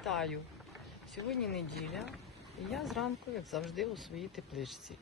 Вітаю! Сьогодні неділя, і я зранку, як завжди, у своїй тепличці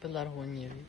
пеларгонієвій.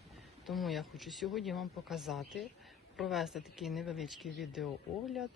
Тому я хочу сьогодні вам показати, провести такий невеличкий відеоогляд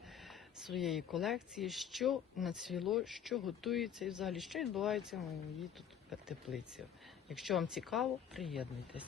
своєї колекції, що нацвіло, що готується і взагалі що відбувається у моїй тут теплиці. Якщо вам цікаво, приєднуйтесь.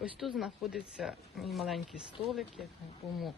Ось тут знаходиться мій маленький столик, якому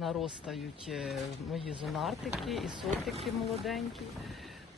наростають е, мої зонартики і сортики молоденькі.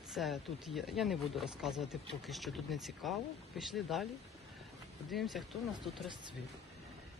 Це тут є. Я не буду розказувати поки що тут не цікаво. Пішли далі. Подивимося, хто у нас тут розцвів.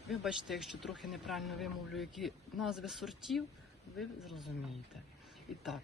Ви бачите, якщо трохи неправильно вимовлю, які назви сортів, ви зрозумієте. І так,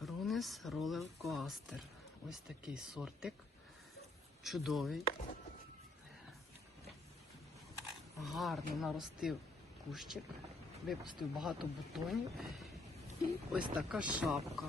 Рунес Ролел Коастер. Ось такий сортик. Чудовий. Гарно наростив кущик, випустив багато бутонів. І ось така шапка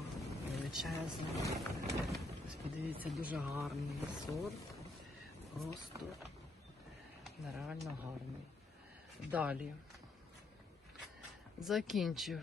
величезна. Ось подивіться, дуже гарний сорт. Просто нереально гарний. Далі закінчив,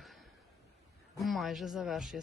майже завершує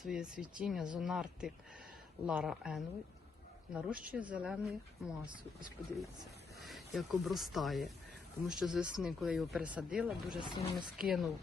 своє світіння зонартик Лара Енвой. Нарощує зелену масу. Ось подивіться, як обростає. Тому що з весни, коли я його пересадила, дуже сильно скинув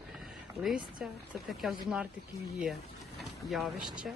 листя. Це таке в зонартиків є явище.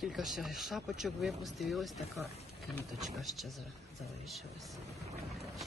Кілька ще шапочок випустив і ось така квіточка ще за- залишилася.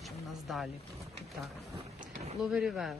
Що в нас далі? Так. Ловерівера.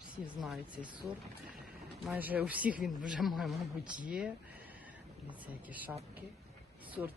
Всі знають цей сорт. Майже у всіх він вже, має, мабуть, є. Дивіться, які шапки. Сорт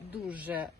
дуже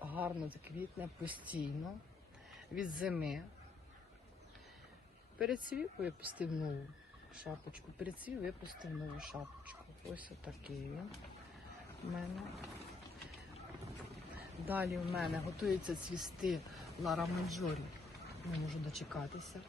гарно заквітне постійно від зими. Перецвів випустив нову шапочку. Перецвів випустив нову шапочку. Ось отакий він у мене. Далі в мене готується цвісти Лара Манджорі. Не можу дочекатися.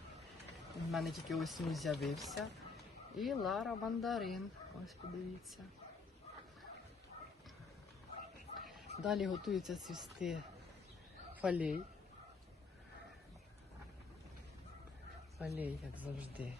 В мене тільки осінь з'явився. І Лара Мандарин. Ось подивіться. Далі готується цвісти фалей. Фалей, як завжди.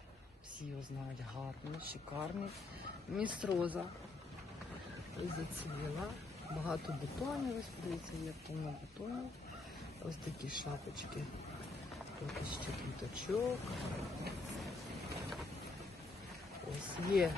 Всі його знають гарний, шикарний. Міс Роза. Ось зацвіла. Багато бутонів. Ось подивіться, є повно бутонів. Ось такі шапочки. Поки ще квіточок. Ось є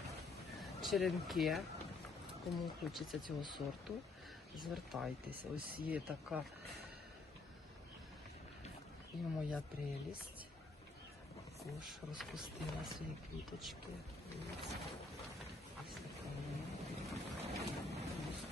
черенки. Кому хочеться цього сорту, звертайтеся. Ось є така і моя прелість. Також розпустила свої квіточки.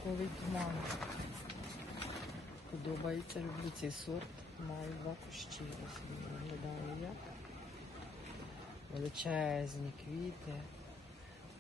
Вона. Туман. Подобається, люблю цей сорт. Маю два кущі. Ось виглядає як. Величезні квіти.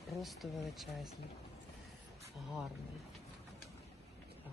Просто величезні. Гарний.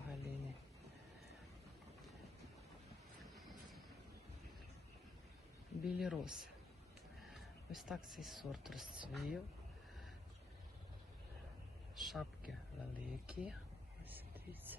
Галіни. Білі роси. Ось так цей сорт розцвів. Шапки великі. Ось дивіться.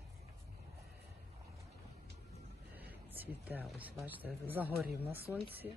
Цвіте, ось бачите, загорів на сонці.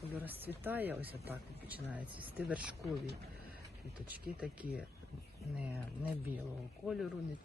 Коли розцвітає, ось отак починає цвісти вершкові квіточки такі не, не білого кольору, не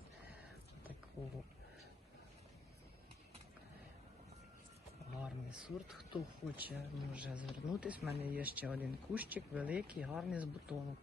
такого. Гарний сорт. Хто хоче, може звернутися. У мене є ще один кущик великий, гарний з бутоном.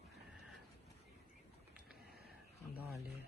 Далі.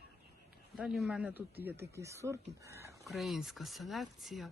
Далі в мене тут є такий сорт, українська селекція,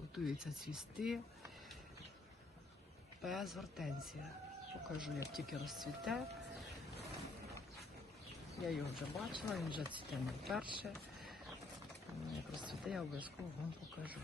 готується цвісти. ПС Гортензія. Покажу, як тільки розцвіте. Я його вже бачила, він вже цвіте не вперше. Ну, Як розцвіте, я обов'язково вам покажу.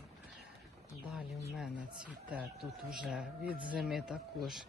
Далі в мене цвіте тут вже від зими також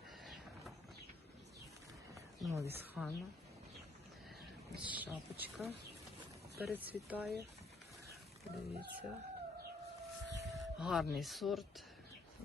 Новіс Хана. Ось шапочка перецвітає. Дивіться. Гарний сорт.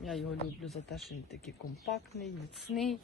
Я його люблю за те, що він такий компактний, міцний.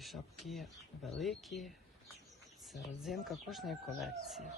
І шапки великі. Це родзинка кожної колекції.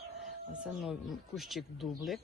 А це ну, кущик дублик.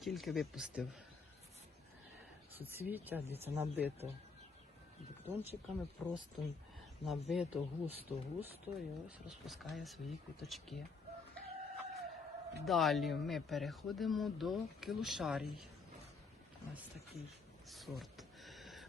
Тільки випустив суцвіття, дивіться, набито бутончиками, просто набито густо-густо і ось розпускає свої квіточки. Далі ми переходимо до кілушарій. Ось такий сорт.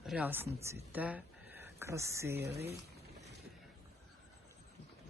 Рясно цвіте, красивий.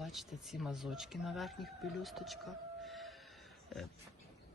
Бачите, ці мазочки на верхніх пелюсточках. Е,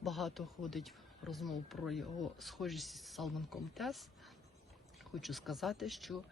Багато ходить розмов про його схожість з Салманком Тес. Хочу сказати, що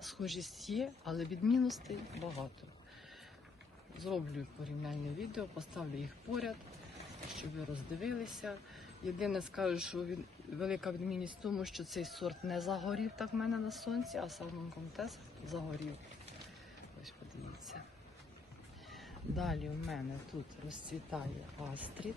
схожість є, але відмінностей багато. Зроблю порівняльне відео, поставлю їх поряд, щоб ви роздивилися. Єдине скажу, що він, велика відмінність в тому, що цей сорт не загорів так в мене на сонці, а Salmon Comtesse загорів. Ось подивіться. Далі в мене тут розцвітає астрід.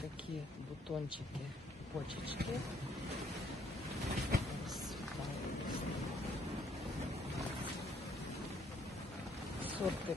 Такі бутончики, почечки. Розцвітає. Сорти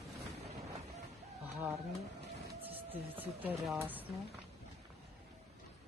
гарні, ці- цвіте рясно.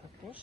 Також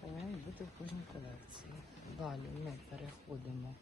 повинен бути в кожній колекції. Далі ми переходимо.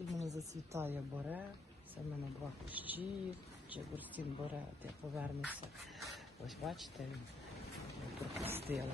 Мене зацвітає боре. Це в мене два кущі, чи бурстін боре, от я повернуся. Ось бачите, пропустила.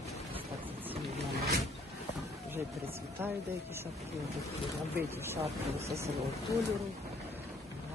Вже перецвітають деякі шапки, набиті шапки сосового кольору.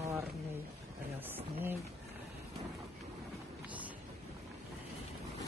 Гарний, рясний.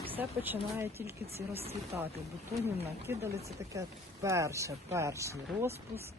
Все починає тільки ці розцвітати. Бутонів накидали, це таке перше, перший розпуск.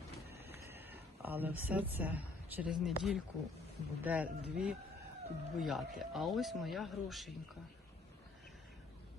Але все це через недільку буде дві буяти. А ось моя грушенька.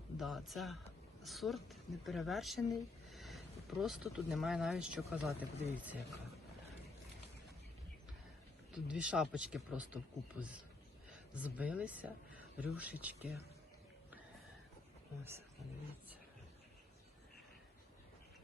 Да, це сорт неперевершений. Просто тут немає навіть що казати. Подивіться, яка. Тут дві шапочки просто вкупу збилися, рюшечки. Ось, подивіться.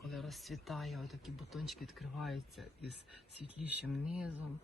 Коли розцвітає, отакі бутончики відкриваються із світлішим низом.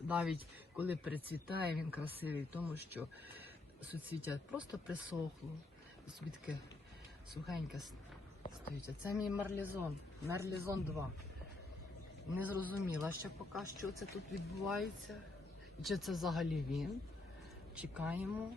Навіть коли перецвітає, він красивий, тому що суцвіття просто присохло. Собі таке сухеньке стоїть. А це мій марлізон, мерлізон 2. Не зрозуміла ще поки, що це тут відбувається. Чи це взагалі він. Чекаємо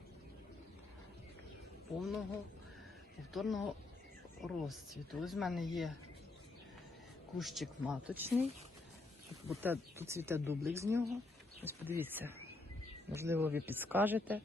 повного повторного розцвіту. Ось в мене є кущик маточний, бо тут цвіте дублик з нього. Ось подивіться, можливо, ви підскажете.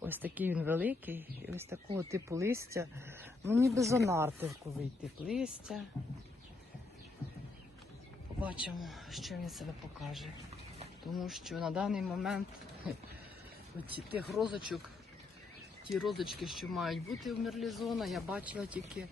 Ось такий він великий, і ось такого типу листя. Ну, ніби зонартивковий тип листя. Побачимо, що він себе покаже. Тому що на даний момент оці тих розочок, ті розочки, що мають бути в мерлізона, я бачила тільки,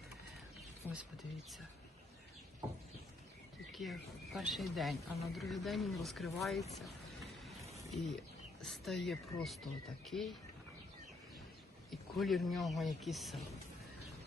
ось подивіться, тільки перший день, а на другий день він розкривається і стає просто отакий. І колір в нього якийсь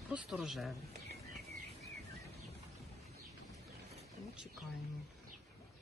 просто рожевий. Тому чекаємо.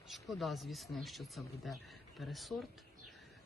Шкода, звісно, якщо це буде пересорт,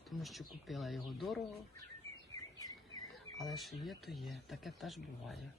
тому що купила його дорого. Але що є, то є. Таке теж буває.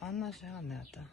Анна Жиганета.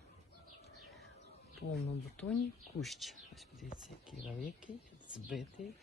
Повно бутоні кущ. Ось подивіться, який великий, збитий.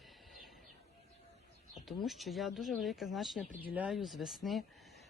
Тому що я дуже велике значення приділяю з весни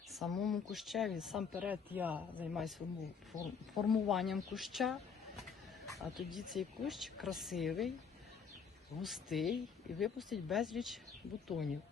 самому кущеві. Сам перед я займаюся формуванням куща, а тоді цей кущ красивий, густий і випустить безліч бутонів.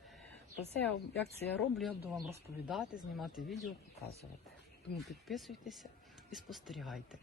Про це як це я роблю, я буду вам розповідати, знімати відео, показувати. Тому підписуйтеся і спостерігайте.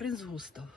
Принц Густав.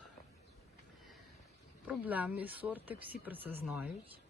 Проблемний сортик, всі про це знають.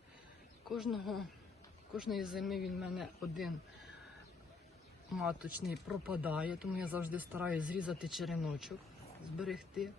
Кожного, кожної зими він в мене один маточний пропадає, тому я завжди стараюся зрізати череночок, зберегти.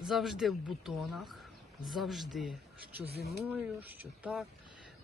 Завжди в бутонах, завжди, що зимою, що так.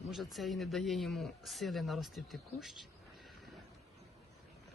Може, це і не дає йому сили наростити кущ.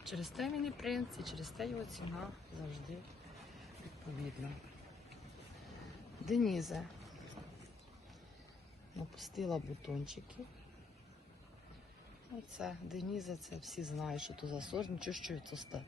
Через те він і принц, і через те його ціна завжди відповідна. Денізе напустила бутончики. Оце Деніза, це всі знають, що то за сорт. Нічого, що це.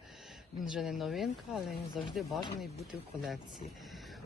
Він вже не новинка, але він завжди бажаний бути в колекції.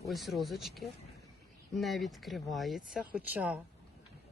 Ось розочки не відкривається. Хоча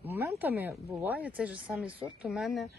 моментами буває цей же самий сорт у мене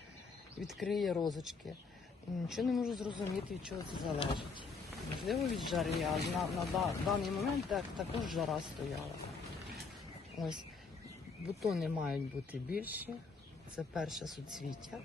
відкриє розочки. Нічого не можу зрозуміти, від чого це залежить. Від жари, а на, на даний момент так, також жара стояла. Ось бутони мають бути більші. Це перше суцвіття.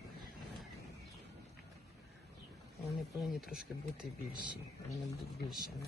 Вони повинні трошки бути більші. Вони будуть більшими.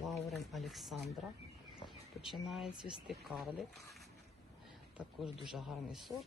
Лаурен Олександра. Починає цвісти карлик. Також дуже гарний сорт.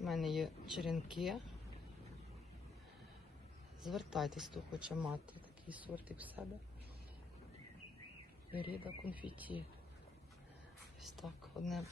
У мене є черенки. Звертайтесь, хто хоче мати такий сортик в себе. Віріда конфеті. Ось так. Одне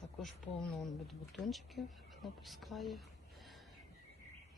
також повно від бутончиків напускає.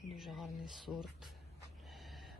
Дуже гарний сорт.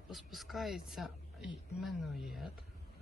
Розпускається і менуєт.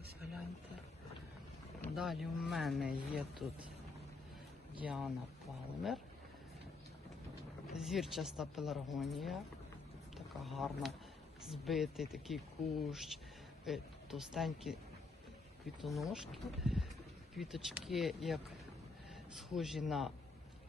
Ось гляньте. Далі у мене є тут Діана Палмер. Зірчаста пеларгонія. Така гарна, збитий такий кущ, е, товстенькі квітоножки. Квіточки як схожі на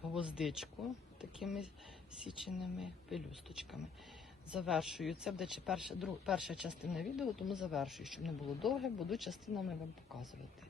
гвоздичку такими січеними пелюсточками. Завершую. Це буде перша, друг, перша частина відео, тому завершую, щоб не було довге, буду частинами вам показувати.